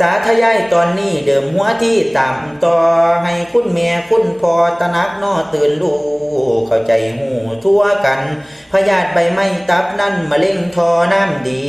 สาธยายตอนนี้เดิมหัวที่ตามต่อให้คุณแม่คุณพอตระหนักนอตื่นรู้เข้าใจหูทั่วกัน พยาธิใบไม้ตับนั่นมะเร็งทอน้ำดี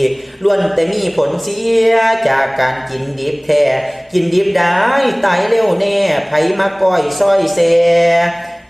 ล้วนแต่มีผลเสียจากการกินดิบแท้กินดิบได้ตายเร็วแน่ไผมาก้อยซ้อยแซ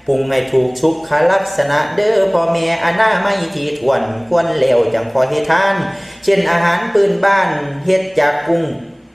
ปรุงให้ถูกชุกขลักษณะเด้อพ่อแม่อาณาไม่ทีทวนควรแล้วจังพอให้ท่าน เช่นอาหารปืนบ้านเฮ็ดจากกุ้ง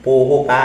ปูปลา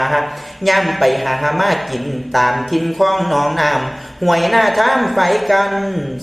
ย่ำไปหามากินตามทินคล้องหนองน้ำห่วยหน้าท่ามไฟกัน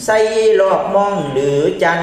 ใส่ลอกมองหรือจัน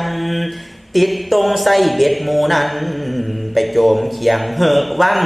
ติดตรงใส่เบ็ดหมูนั้น ไปโจมเขียงเหือกวัง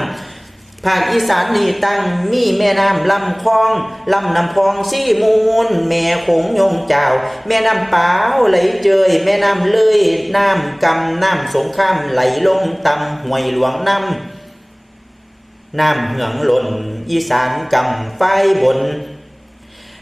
ภาคอีสานนี่ตั้งมีแม่น้ำลำคลองลำน้ำพองซี่มูล แม่คงยงเจ้า แม่น้ำเปล่าไหลเจย แม่น้ำเลยน้ำกำน้ำสงข้ามไหลลงตำห่วยหลวงน้ำ น้ำเหืองหล่น อีสานกำไฟบน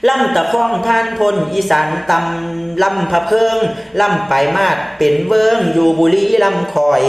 ลำตะคองท่านพลอีสานตำลำพะเพิงลำไปมาดเป็นเวิงอยู่บุรีลำคอย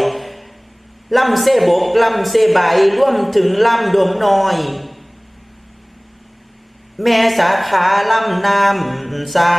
ลำเสบกลำเสใบร่วมถึงลำดมน้อย แม่สาขาลำน้ำซา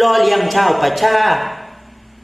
ล่อเลี้ยงชาวประชา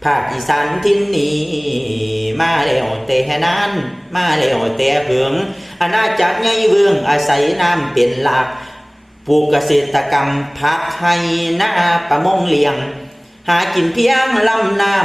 ภาคอีสานทินนี้มาแล้วแต่นั้นมาแล้วแต่เหืองอาณาจักรใหญ่เวืองอาศัยน้ำเป็นหลักปลูกเกษตรกรรมพักให้หน้าประมงเลี้ยง หากินเพียงลำน้ำ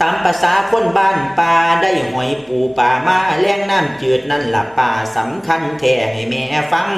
ตามภาษาคนบ้านป่าได้หอยปูป่ามาแล้งน้ำจืดนั่นละป่าสำคัญแท้ให้แม่ฟัง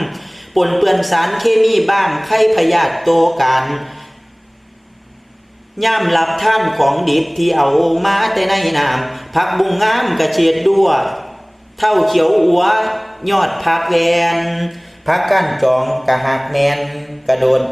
ปนเปื้อนสารเคมีบ้างไข้พยาธิโตการ ย่ามหลับท่านของดิบที่เอามาแต่ในน้ำผักบุงงามกระเฉียดดัวเท่าเขียวอัวยอดผักแวนผักก้านจองกระหักแมนกระโดน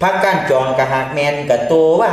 ผักก้านจองกระหักแมนกระตัวว่า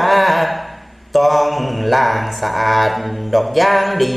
ต้องล้างสะอาดดอกย่างดี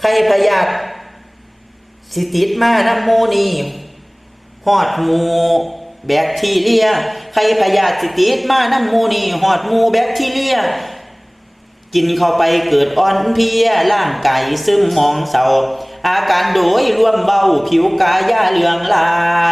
ใครพยาธิสิติดมาน้ำโมนีหอดหมู แบคทีเรียใครพยาธิติดมาน้ำหมูนี่หอดหมูแบคทีเรีย กินเข้าไปเกิดอ่อนเพลียร่างกายซึมมองเศร้าอาการโดยร่วมเบาผิวกายาเหลืองลา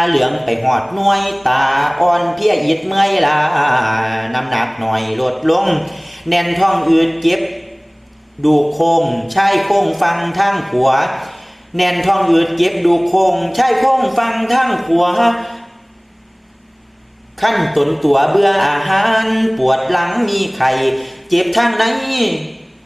เหลืองไปหอดน่วยตาอ่อนเพียอิดเมื่อยลาน้ำหนักหน่อยลดลง แน่นท้องอืดเจ็บ ดูโคงใช่โคงฟังทางขวแน่นท้องอืดเจ็บดูโคงใช่โคงฟังทางขวา ขั้นตนตัวเบื่ออาหาร ปวดหลังมีไข่ เจ็บทางใน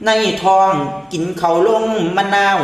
ในท้องกินเขาลงมะนาว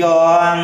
จอง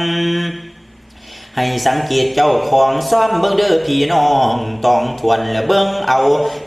ให้สังเกตเจ้าของซ่อมเบิ้งเด้อพี่น้องต้องทวนและเบิ้งเอา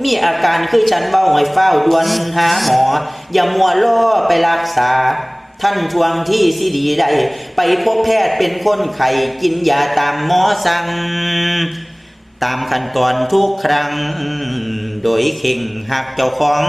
มีอาการคือฉันเบ้าให้เฝ้าด่วนหาหมอ อย่ามัวล่อไปรักษา ท่านทวงที่สิดีได้ไปพบแพทย์เป็นคนไข้กินยาตามหมอสั่ง ตามขั้นตอนทุกครั้ง โดยเข่งหักเจ้าของ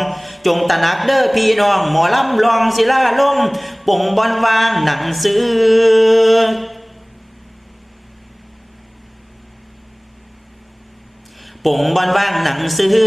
จงตระหนักเด้อพี่น้อง หมอลำลองศิลาลงป่งบอลวางหนังสือป่งบอนว่างหนังซื้อ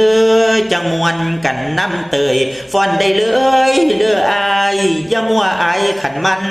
จังมวนกันน้ำเตยฟอนได้เลยเด้ออายอย่ามัวอายขันมัน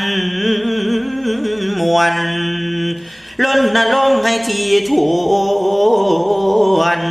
มวน ล้นนลงให้ทีทวน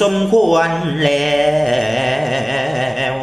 สมควรแล้ว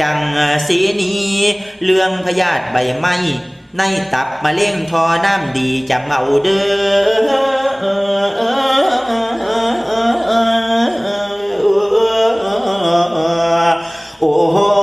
จังสีนี้ เรื่องพยาธิใบไม้ในตับมะเร็งทอน้ำดีจำเอาเด้อโอ้ยนอ